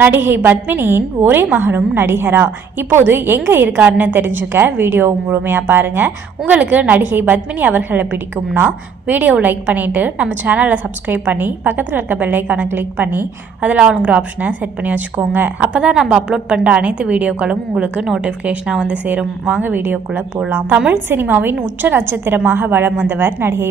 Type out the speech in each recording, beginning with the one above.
நடிகை பத்மினியின் ஒரே மகனும் நடிகரா? இப்போது எங்கே இருக்காருன்னு தெரிஞ்சுக்க வீடியோ முழுமையாக பாருங்கள் உங்களுக்கு நடிகை பத்மினி அவர்களை பிடிக்கும்னா வீடியோவை லைக் பண்ணிவிட்டு நம்ம சேனலை சப்ஸ்கிரைப் பண்ணி பக்கத்தில் இருக்க பெல்லைக்கான கிளிக் பண்ணி அதில் ஆளுங்கிற ஆப்ஷனை செட் பண்ணி வச்சுக்கோங்க. அப்போ தான் நம்ம அப்லோட் பண்ணுற அனைத்து வீடியோக்களும் உங்களுக்கு நோட்டிஃபிகேஷனாக வந்து சேரும். வாங்க வீடியோக்குள்ளே போகலாம் தமிழ் சினிமாவின் உச்ச நட்சத்திரமாக வளம் வந்தவர் நடிகை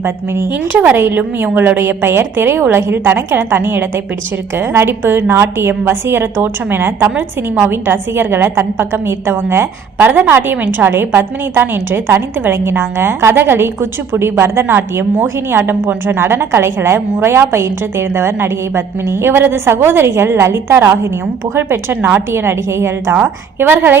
பத்மினி. இன்று வரையிலும் இவங்களுடைய பெயர் திரையுலகில் தனக்கென தனி இடத்தை பிடிச்சிருக்கு. நடிப்பு நாட்டியம் வசி வசீகர தோற்றம் என தமிழ் சினிமாவின் ரசிகர்களை தன் பக்கம் ஈர்த்தவங்க. பரதநாட்டியம் என்றாலே பத்மினி தான் என்று தனித்து விளங்கினாங்க. கதகளி குச்சிப்புடி பரதநாட்டியம் மோகினி ஆட்டம் போன்ற நடன கலைகளை முறையா பயின்று தேர்ந்தவர் நடிகை பத்மினி. இவரது சகோதரிகள் லலிதா ராகினியும் புகழ்பெற்ற நாட்டிய நடிகைகள் தான். இவர்களை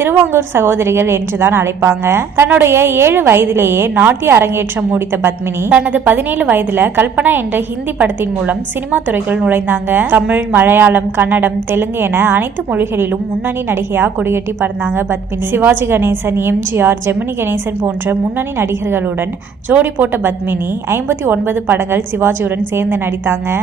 திருவாங்கூர் சகோதரிகள் என்றுதான் அழைப்பாங்க. தன்னுடைய ஏழு வயதிலேயே நாட்டிய அரங்கேற்றம் முடித்த பத்மினி தனது பதினேழு வயதுல கல்பனா என்ற ஹிந்தி படத்தின் மூலம் சினிமா துறைக்குள் நுழைந்தாங்க. தமிழ் மலையாளம் கன்னடம் தெலுங்கு என அனைத்து மொழிகளிலும் முன்னணி நடிகையாக கொடிகட்டி பறந்தாங்க பத்மினி. சிவாஜி கணேசன் எம்ஜிஆர் ஜெமினி கணேசன் போன்ற முன்னணி நடிகர்களுடன் ஜோடி போட்ட பத்மினி ஐம்பத்தி ஒன்பது படங்கள் சிவாஜியுடன் சேர்ந்து நடித்தாங்க.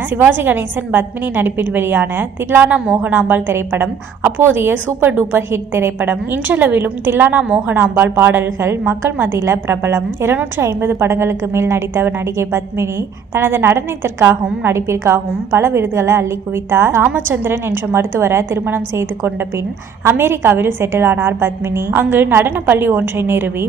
சிவாஜி கணேசன் பத்மினி நடிப்பில் வெளியான தில்லானா மோகனாம்பாள் திரைப்படம் அப்போதைய சூப்பர் டூப்பர் ஹிட் திரைப்படம். இன்றளவிலும் தில்லானா மோகனாம்பாள் பாடல்கள் மக்கள் மத்தியில் பிரபலம். இருநூற்றி ஐம்பது படங்களுக்கு மேல் நடித்த நடிகை பத்மினி தனது நடனத்திற்காகவும் நடிப்பிற்காகவும் பல விருதுகளை அள்ளி குவித்தார். ராமச்சந்திரன் என்ற மருத்துவரை திருமணம் செய்து கொண்ட பின் அமெரிக்காவில் செட்டில் ஆனார் பத்மினி. அங்கு நடன பள்ளி ஒன்றை நிறுவி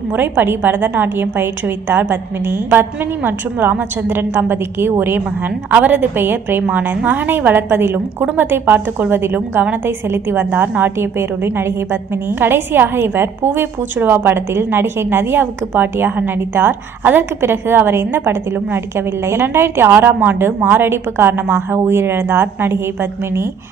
முறைப்படி பரதநாட்டியம் பயிற்றுவித்தார் பத்மினி. பத்மினி மற்றும் ராமச்சந்திரன் தம்பதிக்கு ஒரே மகன். அவரது பெயர் பிரேமானந்த். மகனை வளர்ப்பதிலும் குடும்பத்தை பார்த்துக் கொள்வதிலும் கவனத்தை செலுத்தி வந்தார் நாட்டிய பேரொளி நடிகை பத்மினி. கடைசியாக இவர் பூவே பூச்சுடுவா படத்தில் நடிகை நதியாவுக்கு பாட்டியாக நடித்தார். அதற்கு பிறகு அவர் எந்த படத்திலும் நடிக்கவில்லை. இரண்டாயிரத்தி ஆறாம் ஆண்டு மாரடைப்பு காரணமாக உயிரிழந்தார் நடிகை பத்மினி.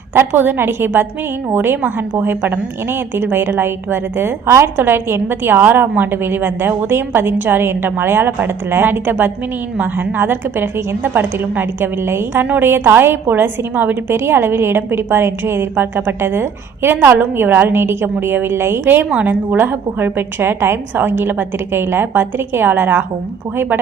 தற்போது நடிகை பத்மினியின் ஒரே மகன் புகைப்படம் இணையத்தில் வைரலாயிட்டு வருது. ஆயிரத்தி தொள்ளாயிரத்தி எண்பத்தி ஆறாம் ஆண்டு வெளிவந்த உதயம் பதினஞ்சாறு என்ற மலையாள படத்துல நடித்த பத்மினியின் மகன் அதற்கு பிறகு எந்த படத்திலும் நடிக்கவில்லை. தன்னுடைய தாயை போல சினிமாவில் பெரிய அளவில் இடம் பிடிப்பார் என்று எதிர்பார்க்கப்பட்டது. இருந்தாலும் இவரால் நீடிக்க முடியவில்லை. பிரேம் ஆனந்த் உலக புகழ் பெற்ற டைம்ஸ் ஆங்கில பத்திரிகையில பத்திரிகையாளராகவும் புகைப்பட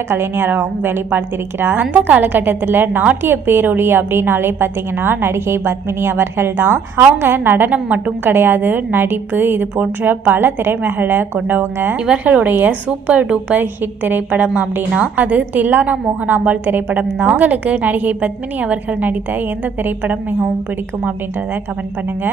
கலைஞராகவும் வேலை பார்த்திருக்கிறார். அந்த காலகட்டத்தில் நாட்டிய பேரொளி அப்படின்னாலே பார்த்தீங்கன்னா நடிகை பத்மினி அவர்கள் தான் அவங்க நடனம் மட்டும் கிடையாது நடிப்பு இது போன்ற பல திறமைகளை கொண்டவங்க. இவர்களுடைய சூப்பர் டூப்பர் ஹிட் திரைப்படம் அப்படின்னா அது தில்லானா மோகனாம்பாள் திரைப்படம் தான். உங்களுக்கு நடிகை பத்மினி அவர்கள் நடித்த எந்த திரைப்படம் மிகவும் பிடிக்கும் அப்படின்றத கமெண்ட் பண்ணுங்க.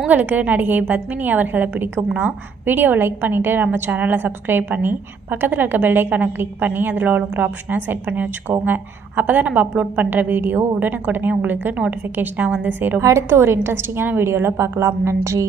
உங்களுக்கு நடிகை பத்மினி அவர்களை பிடிக்கும்னா வீடியோவை லைக் பண்ணிட்டு நம்ம சேனலை சப்ஸ்கிரைப் பண்ணி பக்கத்தில் இருக்க பெல்லைக்கான கிளிக் பண்ணி அதில் உள்ள ஆப்ஷனை செட் பண்ணி வச்சுக்கோங்க. அப்போ தான் நம்ம அப்லோட் பண்ணுற வீடியோ உடனுக்குடனே உங்களுக்கு நோட்டிஃபிகேஷனாக வந்து சேரும். அடுத்து ஒரு இன்ட்ரெஸ்ட் இன்ட்ரெஸ்டிங்கான வீடியோவில் பார்க்கலாம். நன்றி.